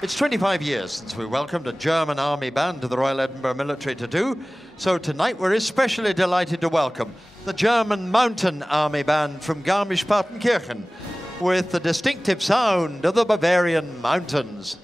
It's 25 years since we welcomed a German army band to the Royal Edinburgh Military Tattoo, so tonight we're especially delighted to welcome the German Mountain Army Band from Garmisch-Partenkirchen with the distinctive sound of the Bavarian mountains.